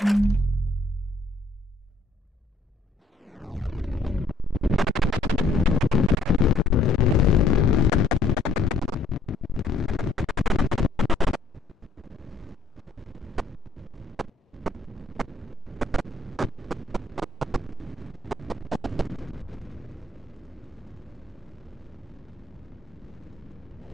Standing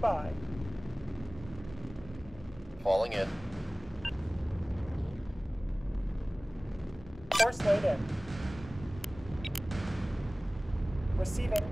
by. Falling in. Course laid in. Receiving.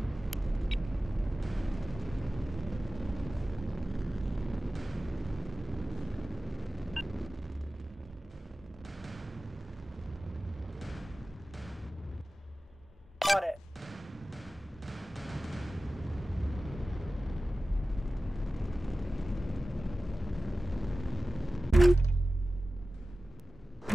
On it.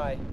Standing.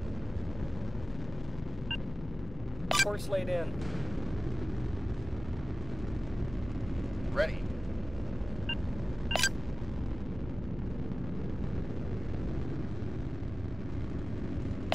Course laid in. Ready.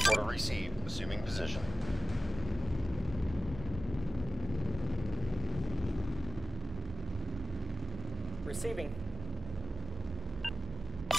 Order received. Assuming position. Receiving.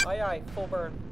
Aye aye, full burn.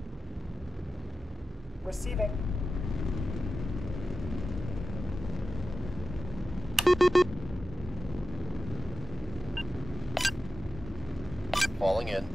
Receiving. Falling in.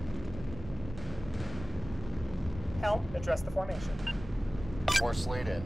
Helm, address the formation. Force laid in.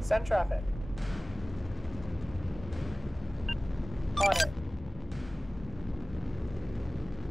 Send traffic. On it.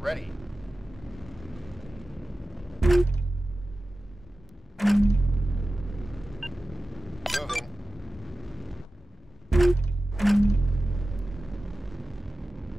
Ready. Moving.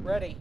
Ready.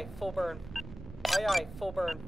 Aye full burn. Aye aye, full burn.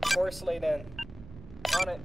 Course laid in. On it.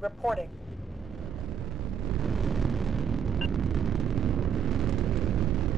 Reporting.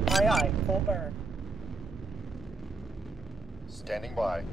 Aye aye, full burn. Standing by.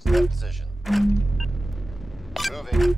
Step position. Moving.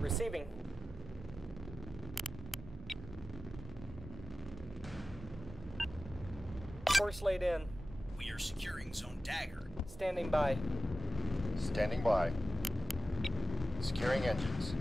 Receiving. Course laid in. We are securing Zone Dagger. Standing by. Standing by. Securing engines.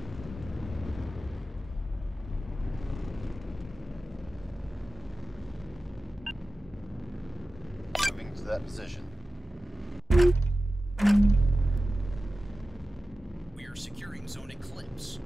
Moving to that position. We are securing Zone Eclipse.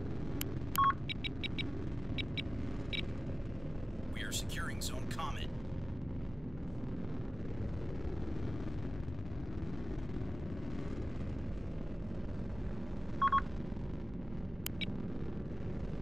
We are securing Zone Comet.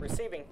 Receiving.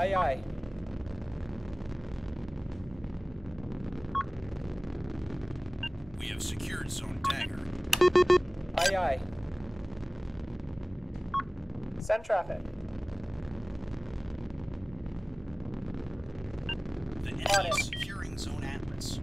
Aye aye. We have secured Zone Dagger. Aye aye. Send traffic. The enemy On it. is securing Zone Atlas.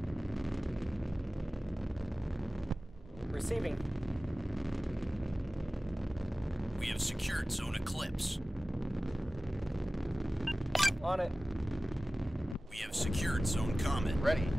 Receiving. We have secured Zone Eclipse. On it. We have secured Zone Comet. Ready.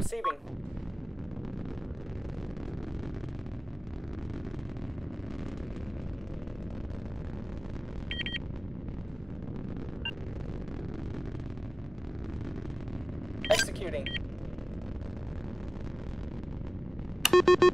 Receiving. Executing. The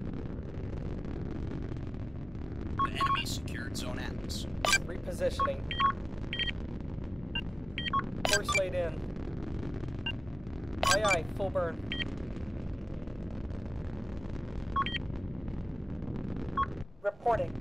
enemy secured zone Atlas. Repositioning. Force laid in. Aye aye, full burn. Reporting.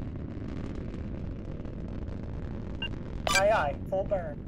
Aye aye, full burn.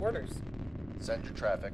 Orders. Send your traffic.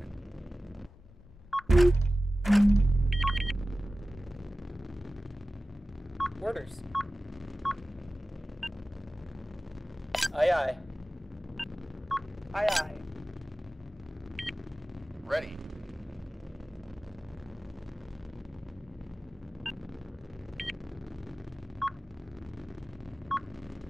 Orders. Aye aye. Aye aye. Ready.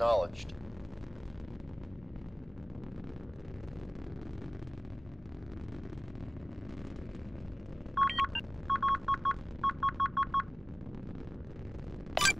Acknowledged.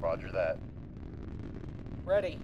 Roger that. Ready.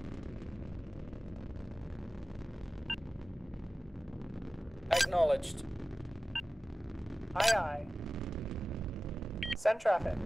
Acknowledged. Aye aye. Send traffic.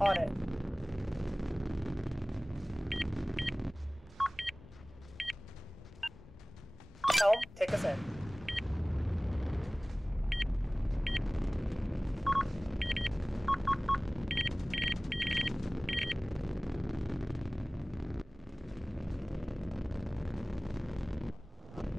On it. Helm, take us in.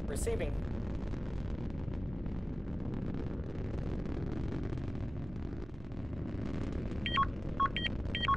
Receiving.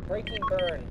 Braking burn.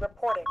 Reporting.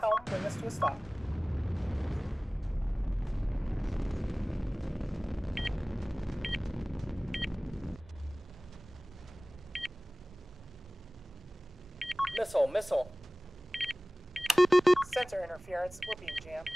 Helm, bring us to a stop. Missile, missile. Sensor interference, we're being jammed.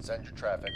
Send your traffic.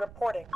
Reporting.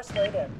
Course laid in.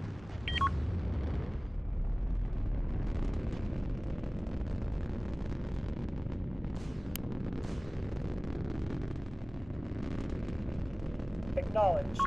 Acknowledged.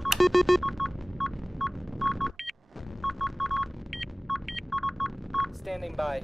Standing by.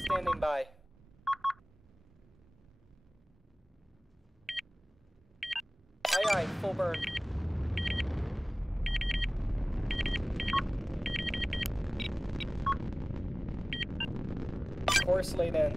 Standing by. Aye aye, full burn. Course laid in.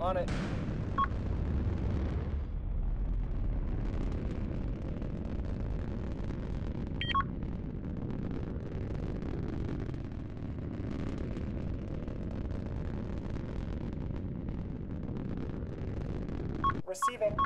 On it. Receiving.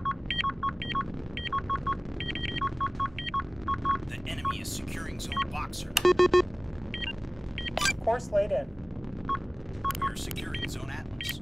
The enemy is securing Zone Boxer. Course laid in. We are securing Zone Atlas.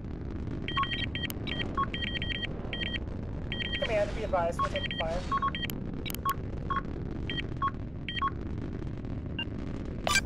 Command, be advised, we're taking fire.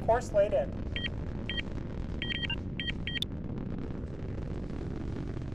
Course laid in.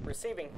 Receiving.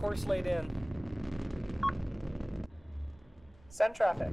Course laid in. Send traffic.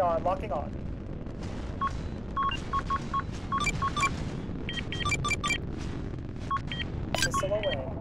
They are locking on. Missile away.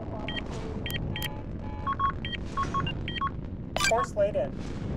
Course laid in.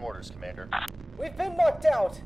Awaiting orders, Commander. We've been knocked out!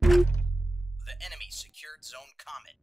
The enemy secured Zone Comet.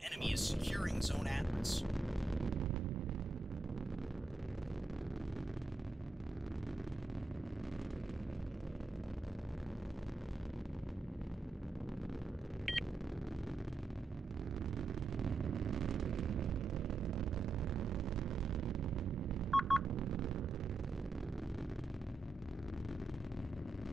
The enemy is securing Zone Atlas.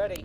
Ready.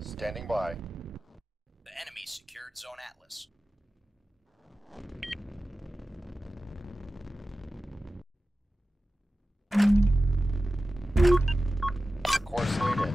Standing by. The enemy secured Zone Atlas. Course laid in.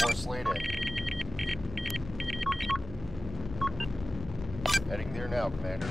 Course laid in. Heading there now, Commander.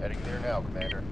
Heading there now, Commander.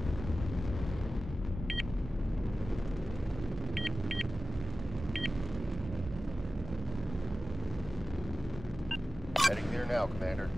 Heading there now, Commander.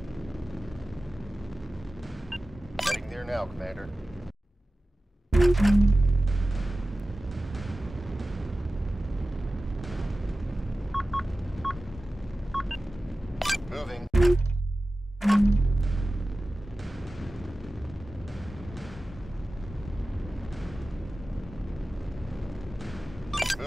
Heading there now, Commander.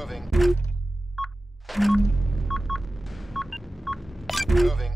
Moving. Moving.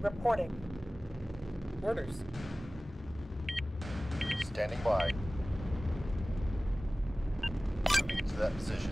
Reporting. Orders. Standing by. Moving to that position.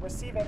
Receiving.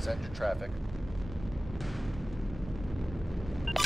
Send your traffic.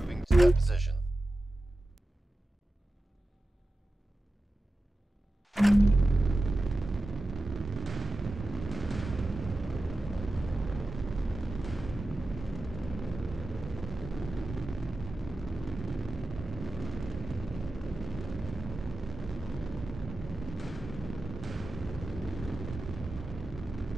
Moving to that position.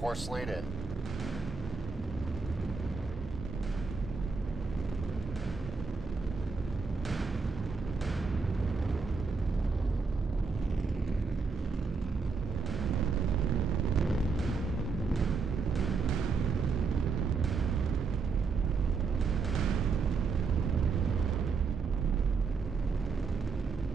Course laid in.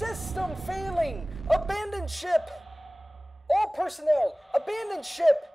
System failing! Abandon ship! All personnel, abandon ship!